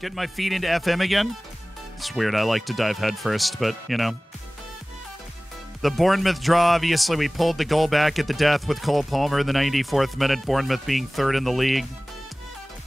Getting my feet into FM again. It's weird. I like to dive headfirst, but you know. The Bournemouth draw, obviously, we pulled the goal back at the death with Cole Palmer in the 94th minute, Bournemouth being third in the league.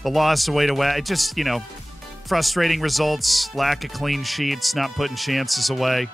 The loss away to West, just, you know, frustrating results, lack of clean sheets, not putting chances away.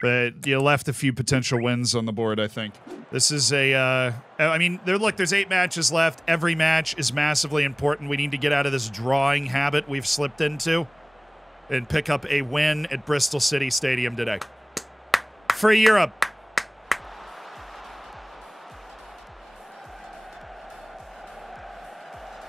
But you left a few potential wins on the board, I think. This is a, uh, I mean, there. look, there's eight matches left. Every match is massively important. We need to get out of this drawing habit we've slipped into and pick up a win at Bristol City Stadium today. For Europe.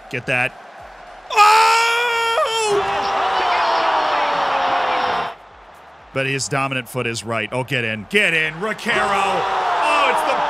Get that. Oh! But his dominant foot is right. Oh, get in. Get in. Racaro.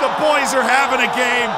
The, boys are having a game.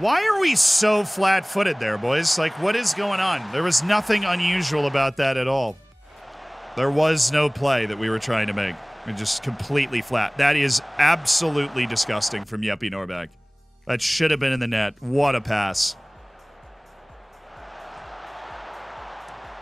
Why are we so flat footed there, boys? Like, what is going on? There was nothing unusual about that at all. There was no play that we were trying to make. We're just completely flat. That is absolutely disgusting from Jeppe Norbeck. That should have been in the net. What a pass.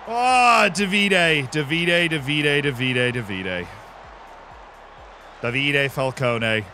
Oh, Davide. Davide, Davide, Davide, Davide. Davide Falcone.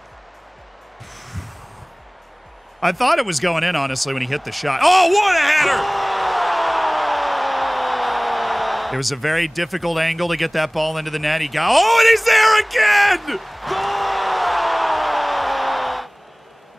I thought it was going in, honestly, when he hit the shot. Oh, what a header! It was a very difficult angle to get that ball into the net. He got, oh, and he's there again!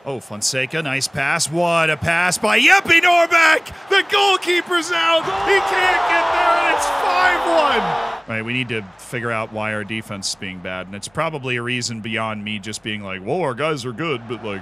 Oh, Fonseca, nice pass. What a pass by Jeppe Norbeck! The goalkeeper's out! He can't get there, and it's 5 1. Right, we need to figure out why our defense is being bad. And it's probably a reason beyond me just being like, well, our guys are good, but like,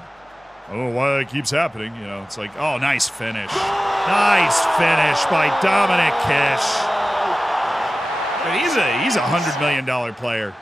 I don't know why that keeps happening. You know, it's like, oh, nice finish. Nice finish by Dominic Kish. But he's a he's a hundred million dollar player.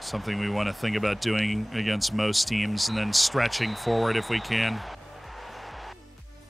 Something we want to think about doing against most teams, and then stretching forward if we can.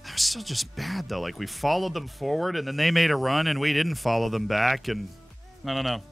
They're still just bad though. Like we followed them forward, and then they made a run, and we didn't follow them back. And I don't know.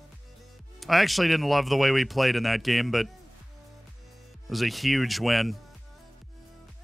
I actually didn't love the way we played in that game, but it was a huge win.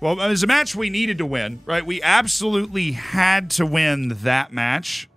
Well, it was a match we needed to win, right? We absolutely had to win that match.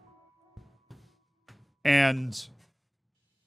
And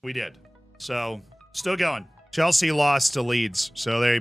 we did. So, still going. Chelsea lost to Leeds, so they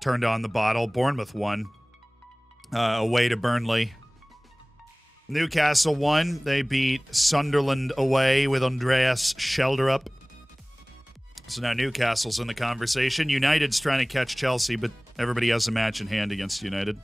turned on the bottle. Bournemouth won uh, away to Burnley. Newcastle won. They beat Sunderland away with Andreas Schjelderup. So now Newcastle's in the conversation. United's trying to catch Chelsea, but everybody has a match in hand against United.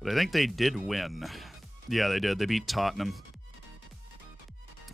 But I think they did win. Yeah, they did. They beat Tottenham.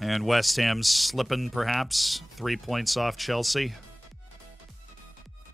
And West Ham's slipping, perhaps. Three points off Chelsea.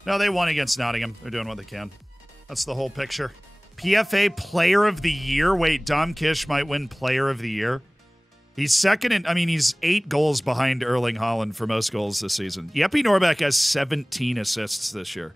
No, they won against Nottingham. They're doing what they can. That's the whole picture. PFA Player of the Year. Wait, Dom Kish might win Player of the Year. He's second in, I mean, he's eight goals behind Erling Haaland for most goals this season. Jeppe Norbeck has 17 assists this year.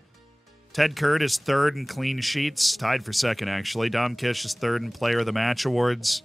Ted Kurt is third in clean sheets, tied for second, actually. Dom Kish is third in Player of the Match awards,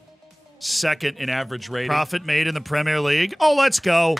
second in average rating. Profit made in the Premier League. Oh, let's go.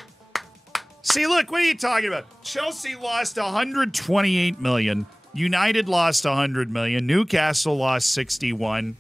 See, look, what are you talking about? Chelsea lost 128 million. United lost 100 million. Newcastle lost 61.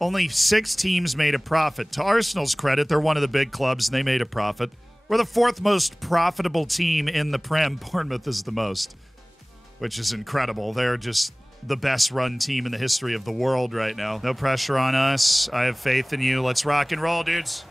Only six teams made a profit. To Arsenal's credit, they're one of the big clubs and they made a profit. We're the fourth most profitable team in the Prem. Bournemouth is the most, which is incredible. They're just the best run team in the history of the world right now. No pressure on us. I have faith in you. Let's rock and roll, dudes.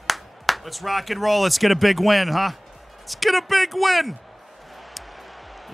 Let's rock and roll. Let's get a big win, huh? Let's get a big win.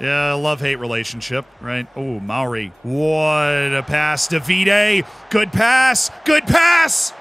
Yeah, love hate relationship, right? Oh, Mauri. What a pass. Davide. Good pass. Good pass.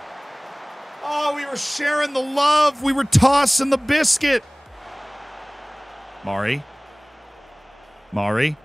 Oh, we were sharing the love. We were tossing the biscuit. Mari. Mari.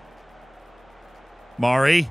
Mari.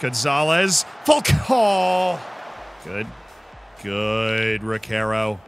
Gonzalez. Falcao. Oh. Good. Good, Ricaro.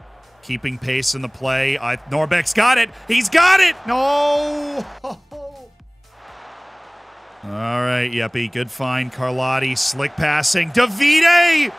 Keeping pace in the play. I, Norbeck's got it. He's got it. No. All right, Jeppe. Good find. Carlotti. Slick passing. Davide.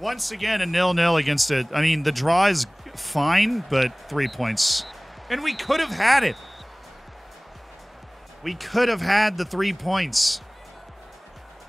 Once again, a nil-nil against it. I mean, the draw is fine, but three points. And we could have had it. We could have had the three points.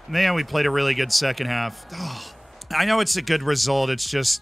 Man, we played a really good second half. Oh, I know it's a good result. It's just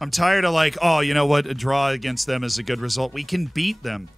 I'm tired of like, oh, you know what? A draw against them is a good result. We can beat them.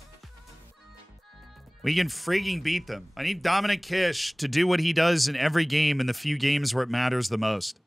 We can freaking beat them. I need Dominic Kish to do what he does in every game in the few games where it matters the most.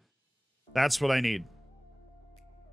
That's what I need.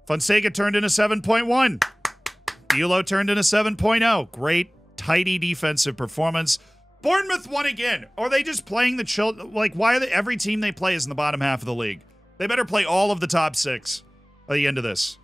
Fonseca turned into 7.1. Bulow turned into 7.0. Great, tidy defensive performance. Bournemouth won again. Are they just playing the chill? Like, why are they? Every team they play is in the bottom half of the league. They better play all of the top six at the end of this.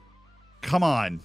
Come on.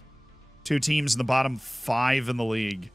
Two teams in the bottom five in the league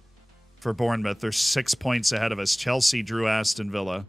for Bournemouth. They're six points ahead of us. Chelsea drew Aston Villa.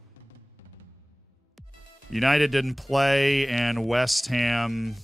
United didn't play, and West Ham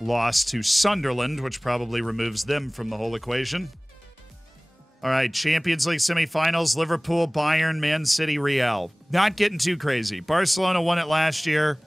lost to Sunderland, which probably removes them from the whole equation. All right, Champions League semifinals Liverpool, Bayern, Man City, Real. Not getting too crazy. Barcelona won it last year.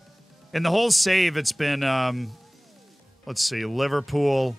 In the whole save, it's been, um, let's see, Liverpool,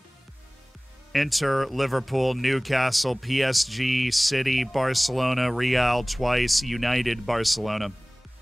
Inter, Liverpool, Newcastle, PSG, City, Barcelona, Real twice, United, Barcelona.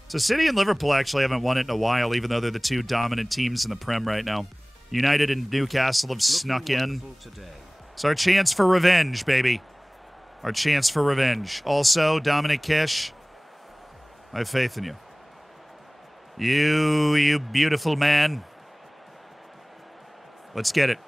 So City and Liverpool actually haven't won it in a while, even though they're the two dominant teams in the Prem right now. United and Newcastle have snuck in. It's our chance for revenge, baby. Our chance for revenge. Also, Dominic Kish, I have faith in you. You, you beautiful man. Let's get it.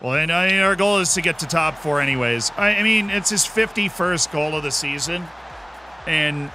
Well, and I our goal is to get to top four, anyways. I, I mean, it's his 51st goal of the season. And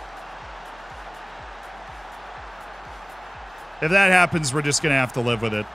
if that happens, we're just going to have to live with it.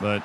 But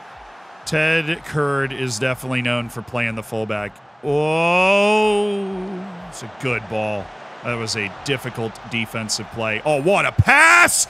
Ted Kurd is definitely known for playing the fullback. Oh, it's a good ball. That was a difficult defensive play. Oh, what a pass!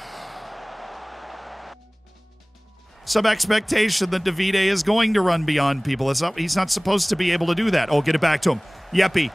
Some expectation that Davide is going to run beyond people. He's not supposed to be able to do that. Oh, get it back to him. Yeppy.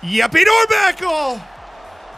Yeppy Norbeck! Oh!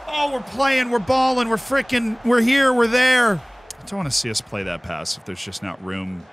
Oh, we're playing, we're balling, we're freaking, we're here, we're there. I don't want to see us play that pass if there's just not room.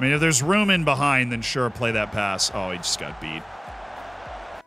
I mean, if there's room in behind, then sure, play that pass. Oh, he just got beat.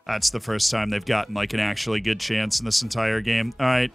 That's the first time they've gotten like an actually good chance in this entire game. All right.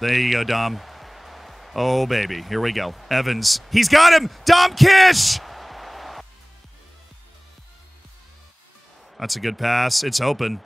There you go, Dom. Oh, baby. Here we go. Evans. He's got him. Dom Kish. That's a good pass. It's open.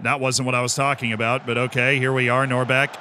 That wasn't what I was talking about, but okay. Here we are. Norbeck.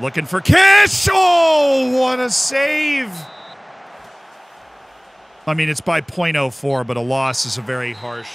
Looking for Kish. Oh, what a save. I mean, it's by 0.04, but a loss is a very harsh.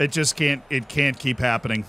It just can't, it can't keep happening.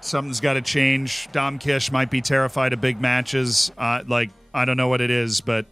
Something's got to change. Dom Kish might be terrified of big matches. Uh, like, I don't know what it is, but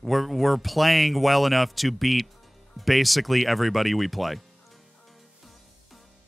we're, we're playing well enough to beat basically everybody we play.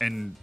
And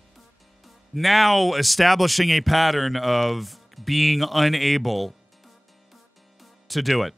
now establishing a pattern of being unable to do it.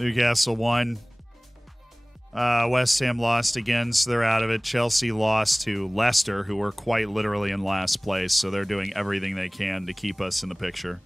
Newcastle won. Uh, West Ham lost again, so they're out of it. Chelsea lost to Leicester, who were quite literally in last place, so they're doing everything they can to keep us in the picture.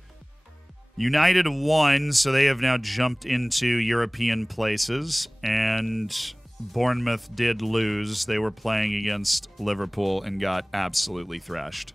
United won, so they have now jumped into European places, and Bournemouth did lose. They were playing against Liverpool and got absolutely thrashed.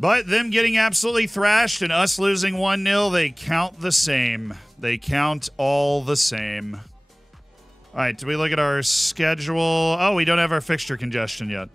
But them getting absolutely thrashed and us losing 1 0, they count the same. They count all the same. All right, do we look at our schedule? Oh, we don't have our fixture congestion yet.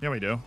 Yeah, we do.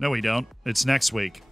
No, we don't. It's next week.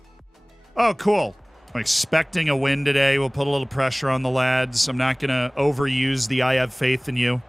Oh, cool. I'm expecting a win today. We'll put a little pressure on the lads. I'm not going to overuse the I have faith in you.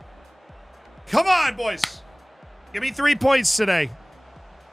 Come on, boys. Give me three points today.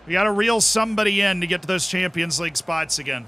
We got to reel somebody in to get to those Champions League spots again.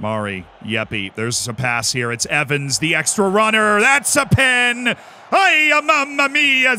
Mari, Yeppy. There's a pass here. It's Evans, the extra runner. That's a pin. Ay, mamma mia.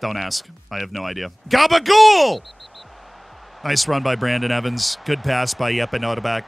Don't ask. I have no idea. Gabagool! Nice run by Brandon Evans. Good pass by Yeppe Notabak.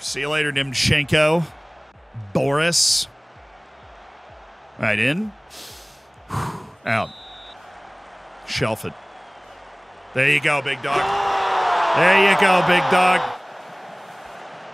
See you later, Nimchenko. Boris. Right in. Out. Shelf it. There you go, big dog. There you go, big dog.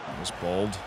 That was bold.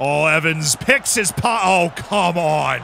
Oh, Evans picks his pot. Oh, come on.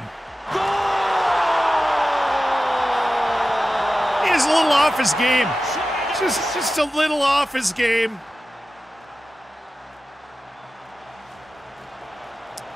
A little off his game. Just, just a little off his game.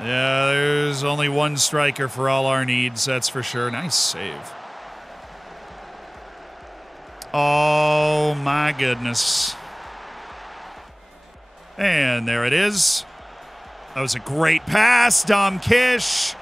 Yeah, there's only one striker for all our needs, that's for sure. Nice save. Oh, my goodness. And there it is. That was a great pass, Dom Kish.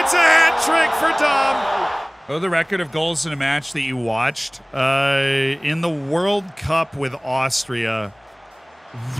It's a hat trick for Dom. Oh, the record of goals in a match that you watched uh, in the World Cup with Austria.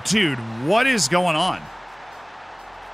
Dude, what is going on?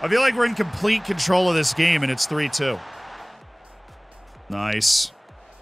I feel like we're in complete control of this game, and it's 3 2. Nice.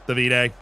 Davide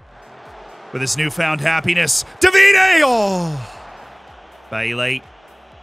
with his newfound happiness. Davide! Oh! Bailey.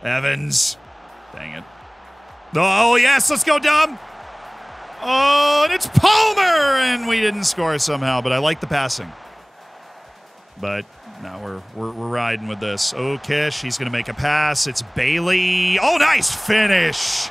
Evans. Dang it. Oh, yes, let's go, Dom. Oh, and it's Palmer! And we didn't score somehow, but I like the passing. But now we're, we're, we're riding with this. Oh, Kish, he's going to make a pass. It's Bailey. Oh, nice finish.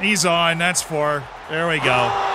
He's on. That's four. There we go.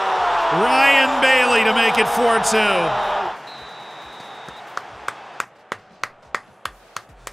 Ryan Bailey to make it 4 2.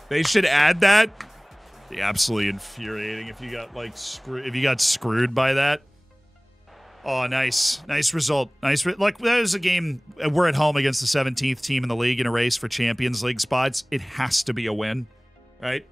They should add that. Be absolutely infuriating if you got like screw if you got screwed by that. Oh, nice, nice result. Nice. Re- like that was a game. Uh, we're at home against the 17th team in the league in a race for Champions League spots. It has to be a win, right?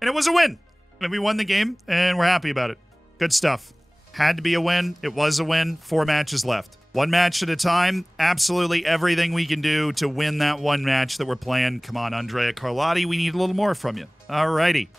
And it was a win. And we won the game, and we're happy about it. Good stuff. Had to be a win. It was a win. Four matches left. One match at a time. Absolutely everything we can do to win that one match that we're playing. Come on, Andrea Carlotti. We need a little more from you. All righty.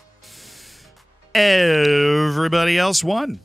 Everybody else won.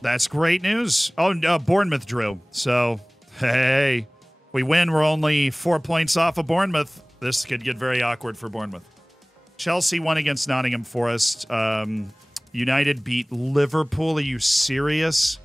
That's great news. Oh, uh, Bournemouth drew. So, hey, we win. We're only four points off of Bournemouth. This could get very awkward for Bournemouth. Chelsea won against Nottingham Forest. Um, United beat Liverpool. Are you serious?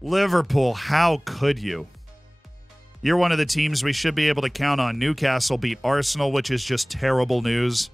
Liverpool, how could you? You're one of the teams we should be able to count on. Newcastle beat Arsenal, which is just terrible news.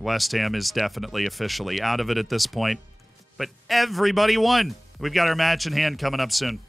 West Ham is definitely officially out of it at this point but everybody won. We've got our match in hand coming up soon.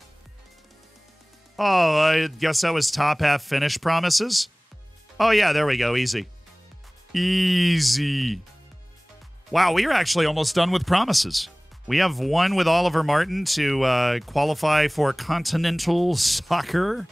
Oh, I guess that was top half finish promises. Oh, yeah, there we go. Easy. Easy. Wow, we are actually almost done with promises. We have one with Oliver Martin to uh, qualify for continental soccer,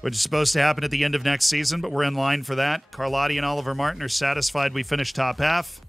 which is supposed to happen at the end of next season, but we're in line for that. Carlotti and Oliver Martin are satisfied we finished top half.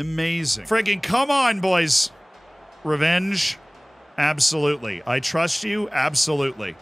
Amazing. Friggin' come on, boys. Revenge? Absolutely. I trust you? Absolutely.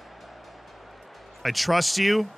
I trust you.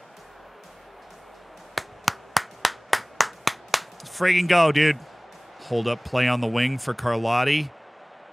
Friggin' go, dude. Hold up play on the wing for Carlotti.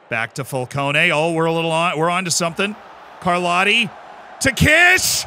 Back to Falcone. Oh, we're a little on. We're on to something. Carlotti to Kish.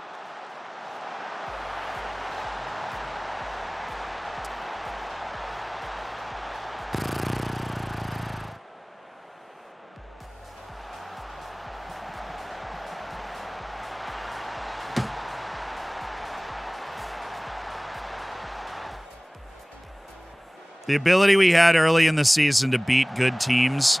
The ability we had early in the season to beat good teams,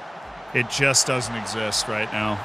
it just doesn't exist right now.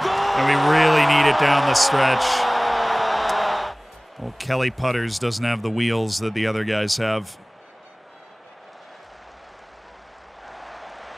And we really need it down the stretch. Well, Kelly Putters doesn't have the wheels that the other guys have.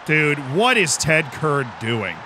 Dude, what is Ted Kerr doing?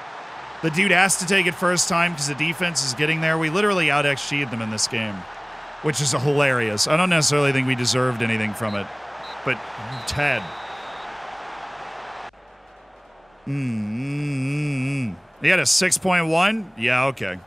The dude has to take it first time because the defense is getting there. We literally out XG'd them in this game, which is hilarious. I don't necessarily think we deserved anything from it but Ted. Mm-hmm. He had a 6.1? Yeah, okay.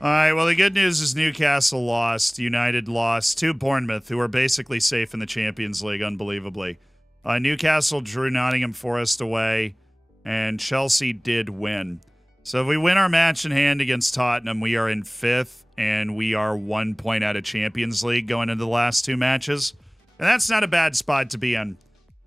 All right, well, the good news is Newcastle lost. United lost to Bournemouth, who are basically safe in the Champions League, unbelievably. Uh, Newcastle drew Nottingham Forest away, and Chelsea did win. So if we win our match in hand against Tottenham, we are in fifth, and we are one point out of Champions League going into the last two matches. And that's not a bad spot to be in.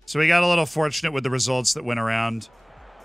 So we got a little fortunate with the results that went around.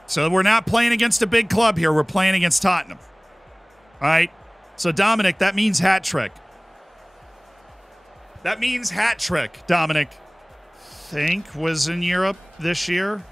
So we're not playing against a big club here. We're playing against Tottenham. All right. So Dominic, that means hat trick. That means hat trick, Dominic. Think was in Europe this year.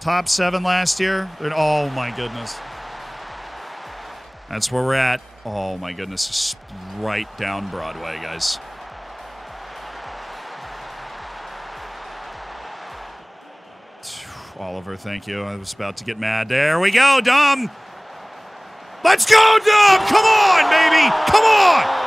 Top seven last year. Oh my goodness. That's where we're at. Oh my goodness. Right down Broadway, guys. Oliver, thank you. I was about to get mad. There we go, Dom. Let's go, Dom. Come on, baby. Come on.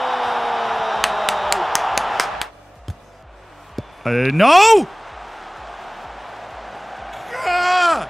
Uh, no. Ah.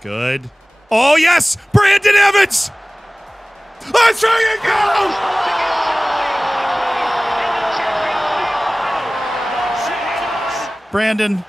Good. Oh, yes. Brandon Evans. Let's try it go. Brandon,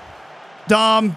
Dom,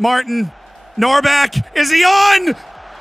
Martin, Norbeck, is he on?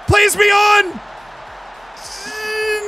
Please be on.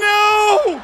No.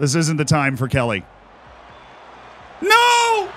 This isn't the time for Kelly. No!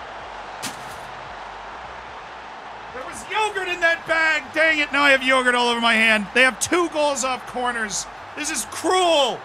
There was yogurt in that bag. Dang it. Now I have yogurt all over my hand. They have two goals off corners. This is cruel.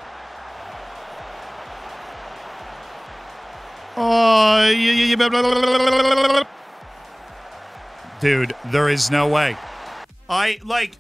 Oh, dude, there is no way. I like,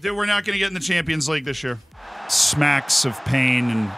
dude, we're not going to get in the Champions League this year. Smacks of pain and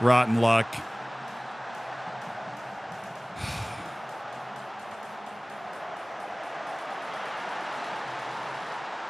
rotten luck.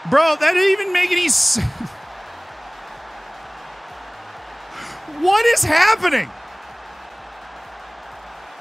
Bro, that didn't even make any sense. what is happening?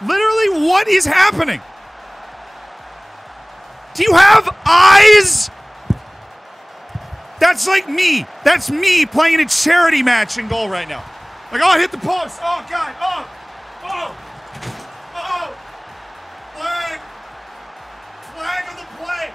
Literally, what is happening? Do you have eyes? That's like me. That's me playing a charity match in goal right now. Like, oh, I hit the post. Oh, God. Oh, oh, oh. Flag. Flag on the play.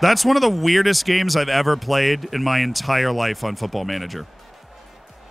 That's one of the weirdest games I've ever played in my entire life on Football Manager.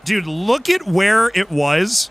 Dude, look at where it was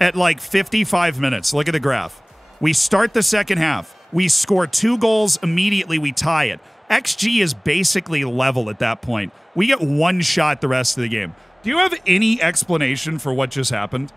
at like 55 minutes. Look at the graph. We start the second half. We score two goals immediately. We tie it. XG is basically level at that point. We get one shot the rest of the game. Do you have any explanation for what just happened?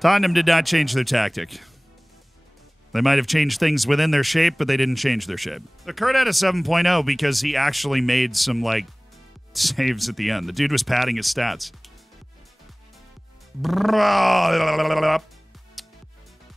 Tottenham did not change their tactic. They might have changed things within their shape, but they didn't change their shape. The Kurt had a 7.0 because he actually made some like saves at the end. The dude was padding his stats.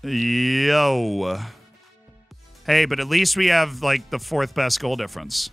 Yo. Hey, but at least we have like the fourth best goal difference.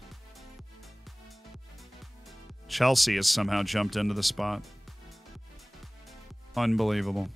Chelsea has somehow jumped into the spot. Unbelievable.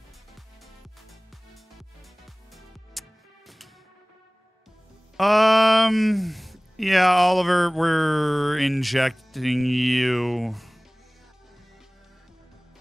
Um, yeah, Oliver, we're injecting you.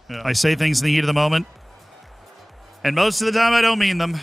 Yeah. I say things in the heat of the moment, and most of the time I don't mean them.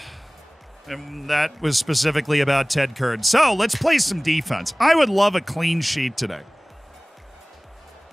And that was specifically about Ted Kurd. So let's play some defense. I would love a clean sheet today.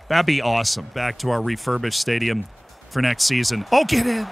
That'd be awesome. Back to our refurbished stadium for next season. Oh, get in.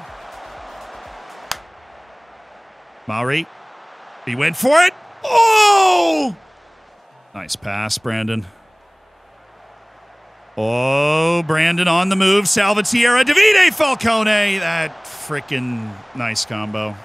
Mauri. He went for it. Oh! Nice pass, Brandon. Oh, Brandon on the move. Salvatierra. Davide Falcone. That freaking nice combo.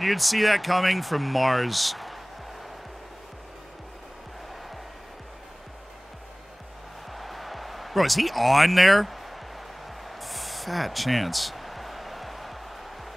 You'd see that coming from Mars. Bro, is he on there? Fat chance.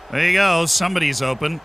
There you go. Somebody's open.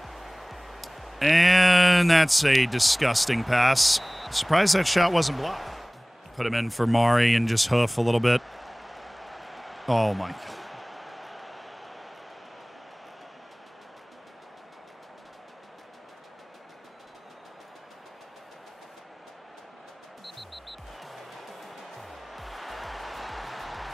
And that's a disgusting pass. Surprised that shot wasn't blocked. Put him in for Mari and just hoof a little bit. Oh my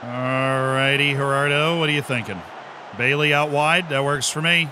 Alrighty, Gerardo, what are you thinking? Bailey out wide, that works for me.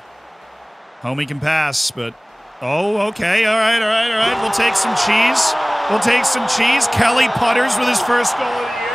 Homie can pass, but oh, okay, all right, all right, all right. We'll take some cheese. We'll take some cheese. Kelly Putters with his first goal of the year.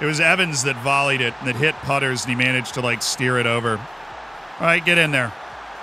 It was Evans that volleyed it, that hit putters, and he managed to like steer it over. All right, get in there.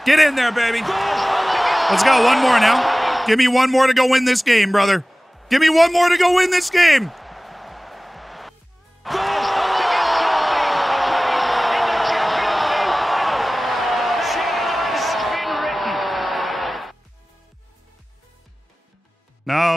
Get in there, baby. Let's go. One more now. Give me one more to go win this game, brother. Give me one more to go win this game.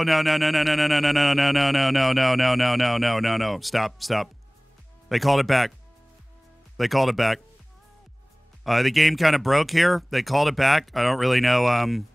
No, no, no, no, no, no, no, no, no, no, no, no, no, no, no, no, no, no, no, no. Stop, stop. They called it back. They called it back. Uh, the game kind of broke here. They called it back. I don't really know. Um,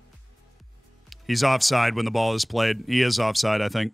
he's offside when the ball is played. He is offside, I think.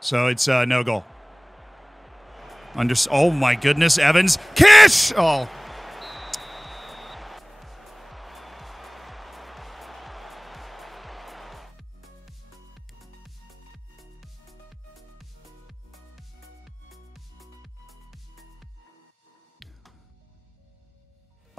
So it's uh, no goal. Under. Oh my goodness, Evans, Kish. Oh.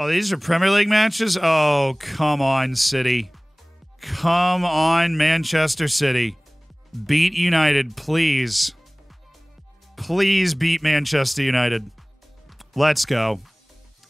Oh, these are Premier League matches? Oh, come on, City. Come on, Manchester City. Beat United, please. Please beat Manchester United. Let's go.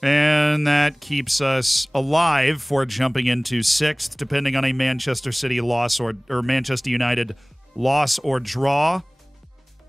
And that keeps us alive for jumping into sixth, depending on a Manchester City loss or, or Manchester United loss or draw.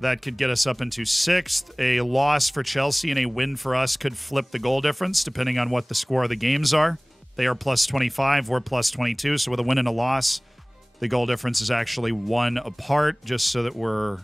That could get us up into sixth. A loss for Chelsea and a win for us could flip the goal difference, depending on what the score of the games are. They are plus 25, we're plus 22. So with a win and a loss, the goal difference is actually one apart, just so that we're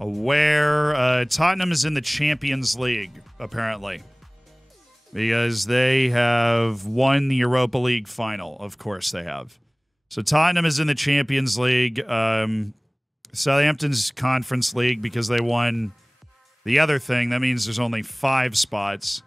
aware. Uh, Tottenham is in the Champions League, apparently, because they have won the Europa League final. Of course, they have. So Tottenham is in the Champions League. Um, Southampton's Conference League because they won the other thing. That means there's only five spots.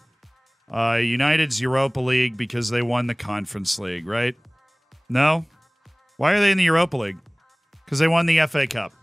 Uh, United's Europa League because they won the Conference League, right? No? Why are they in the Europa League? Because they won the FA Cup.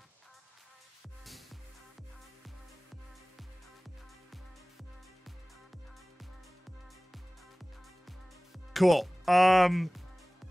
Cool. Um.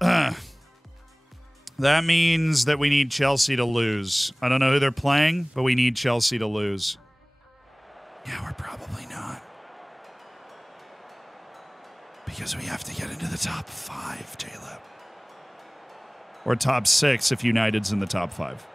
That means that we need Chelsea to lose. I don't know who they're playing, but we need Chelsea to lose. Yeah, we're probably not. Because we have to get into the top five, Jaleb. Or top six if United's in the top five.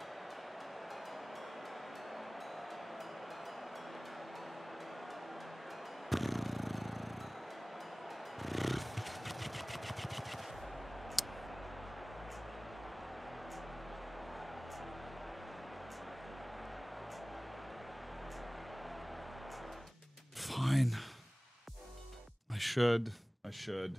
I should.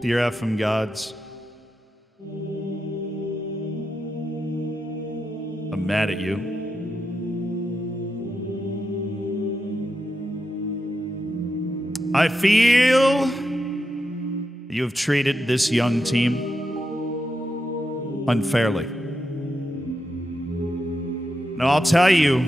Dear FM gods, I'm mad at you. I feel you have treated this young team unfairly. Now, I'll tell you,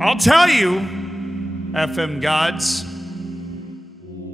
I'll tell you, FM gods,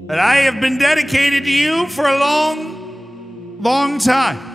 that I have been dedicated to you for a long, long time.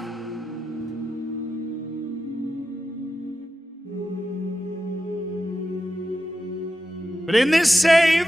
But in this save,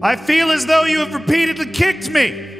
I feel as though you have repeatedly kicked me.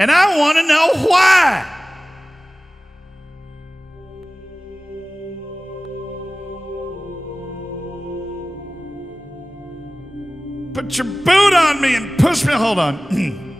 And I want to know why. Put your boot on me and push me. Hold on.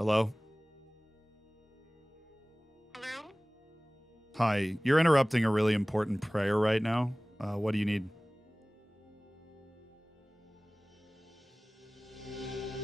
Hello? Hello? Hi. You're interrupting a really important prayer right now. Uh, what do you need?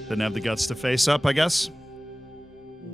Didn't have the guts to face up, I guess.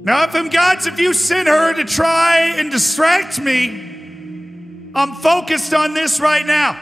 Now, FM gods, if you sent her to try and distract me, I'm focused on this right now.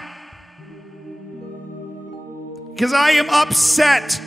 because I am upset.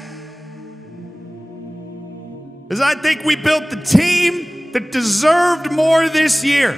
Because I think we built the team that deserved more this year.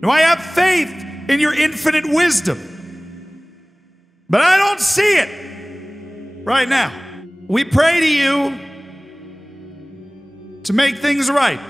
Now, I have faith in your infinite wisdom, but I don't see it right now. We pray to you to make things right.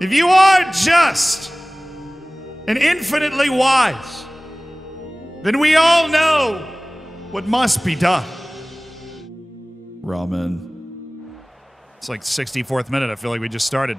If you are just and infinitely wise, then we all know what must be done. Ramen. It's like 64th minute. I feel like we just started.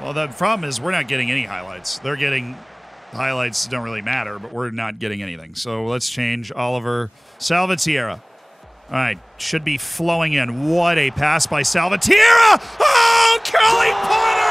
Well, the problem is we're not getting any highlights. They're getting highlights don't really matter, but we're not getting anything. So let's change Oliver Salvatierra. All right, should be flowing in. What a pass by Salvatierra! Oh, curly pointers!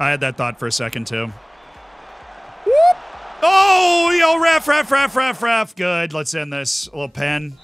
I had that thought for a second too. Whoop! Oh, yo, ref, ref, ref, ref, ref. Good. Let's end this. A little pen.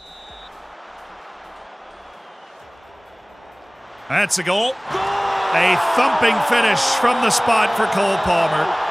That's a goal. A thumping finish from the spot for Cole Palmer.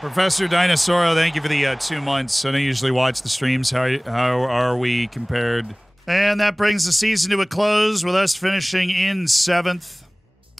Professor Dinosauro, thank you for the uh, two months. I don't usually watch the streams. How, how are we compared? And that brings the season to a close with us finishing in seventh.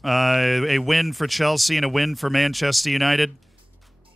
Uh, a win for Chelsea and a win for Manchester United.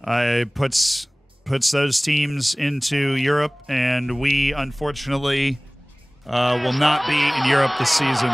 Uh, puts puts those teams into Europe, and we unfortunately uh, will not be in Europe this season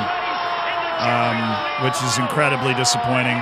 um, which is incredibly disappointing.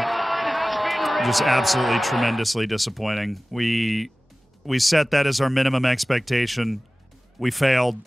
Just absolutely tremendously disappointing. We we set that as our minimum expectation. We failed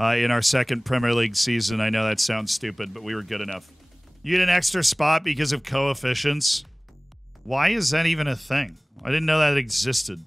uh, in our second Premier League season. I know that sounds stupid, but we were good enough. You get an extra spot because of coefficients. Why is that even a thing? I didn't know that existed.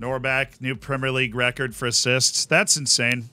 Norbeck, new Premier League record for assists. That's insane.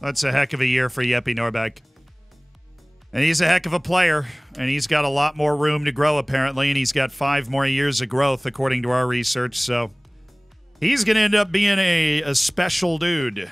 That's a heck of a year for Jeppe Norbeck. And he's a heck of a player, and he's got a lot more room to grow, apparently, and he's got five more years of growth, according to our research. So he's going to end up being a, a special dude.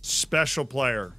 Special player.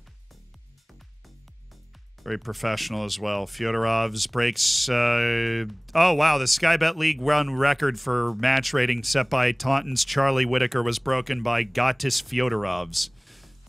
Very professional as well. Fyodorov's breaks. Uh, oh, wow. The Skybet League run record for match rating set by Taunton's Charlie Whitaker was broken by Gatis Fyodorov's.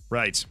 Right.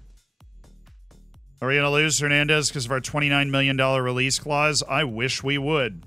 Are we going to lose Hernandez because of our $29 million release clause? I wish we would.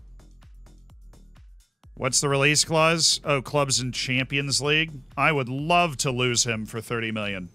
What's the release clause? Oh, clubs in Champions League. I would love to lose him for 30 million.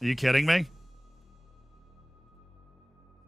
Are you kidding me?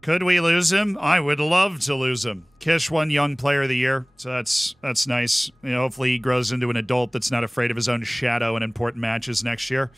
Could we lose him? I would love to lose him. Kish won Young Player of the Year, so that's that's nice. You know, hopefully he grows into an adult that's not afraid of his own shadow in important matches next year.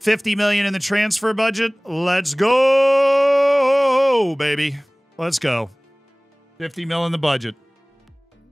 50 million in the transfer budget. Let's go, baby. Let's go. 50 mil in the budget.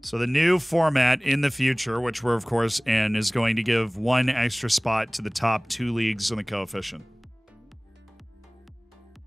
So the new format in the future, which we're of course in, is going to give one extra spot to the top two leagues on the coefficient.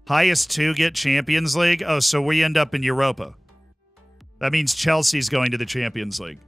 Highest two get Champions League. Oh, so we end up in Europa. That means Chelsea's going to the Champions League.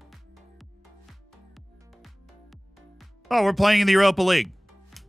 Oh, we're playing in the Europa League.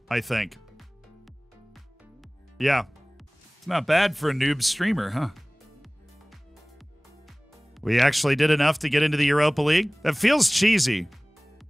I think. Yeah. It's not bad for a noob streamer, huh? We actually did enough to get into the Europa League? That feels cheesy.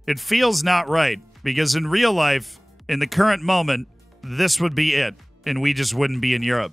It feels not right because in real life, in the current moment, this would be it, and we just wouldn't be in Europe.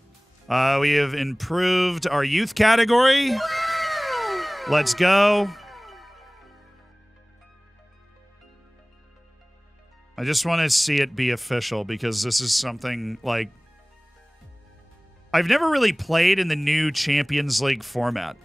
Uh, we have improved our youth category. Let's go. I just want to see it be official because this is something like I've never really played in the new Champions League format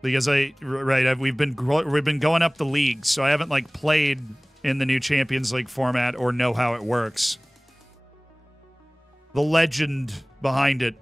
because I right I've, we've been we've been going up the league, so I haven't like played in the new Champions League format or know how it works. The legend behind it.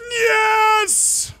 Yes.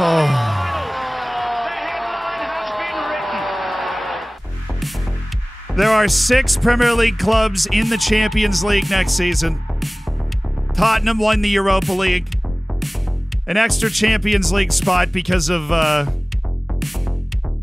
Oh. There are six Premier League clubs in the Champions League next season. Tottenham won the Europa League. An extra Champions League spot because of uh,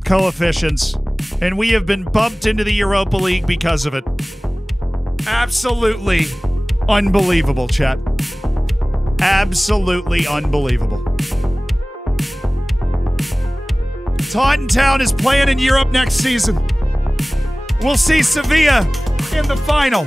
coefficients. And we have been bumped into the Europa League because of it. Absolutely unbelievable, chat. Absolutely unbelievable. Taunton Town is playing in Europe next season. We'll see Sevilla in the final.